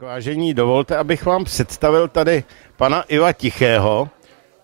Vážení, dovolte, abych vám představil tady pana Iva Tichého,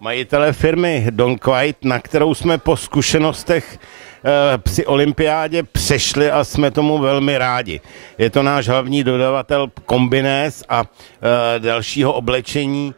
majitele firmy Don Quite, na kterou jsme po zkušenostech eh, při olympiádě přešli a jsme tomu velmi rádi. Je to náš hlavní dodavatel kombinéz a eh, dalšího oblečení.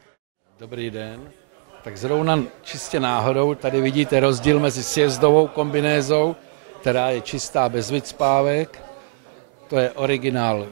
Dobrý den. Tak zrovna čistě náhodou tady vidíte rozdíl mezi sjezdovou kombinézou, která je čistá bez vycpávek, to je originál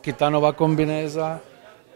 Kitanova kombinéza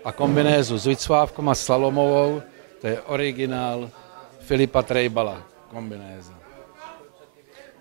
a kombinézu s vycvávkou a slalomovou, to je originál Filipa Trejbala kombinéza.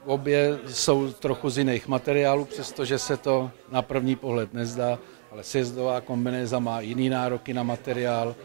Obě jsou trochu z jiných materiálů, přestože se to na první pohled nezdá, ale sjezdová kombinéza má jiný nároky na materiál,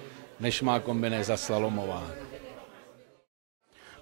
než má kombinéza slalomová.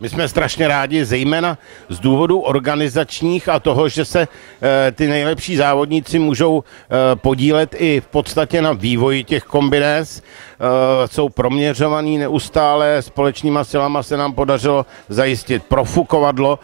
My jsme strašně rádi, zejména z důvodu organizačních a toho, že se e, ty nejlepší závodníci můžou e, podílet i v podstatě na vývoji těch kombinéz. E, jsou proměřovaný neustále, společnýma silama se nám podařilo zajistit profukovadlo.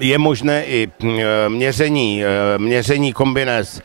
Je možné i e, měření, e, měření kombinez e,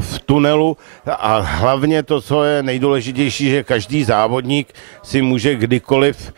v tunelu a hlavně to, co je nejdůležitější, že každý závodník si může kdykoliv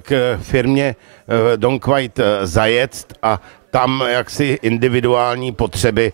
k firmě Don Quite zajet a tam jaksi individuální potřeby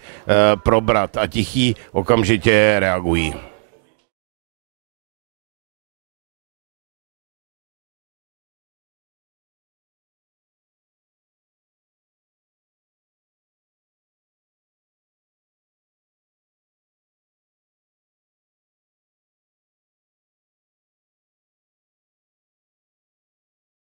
probrat a tichý okamžitě reagují.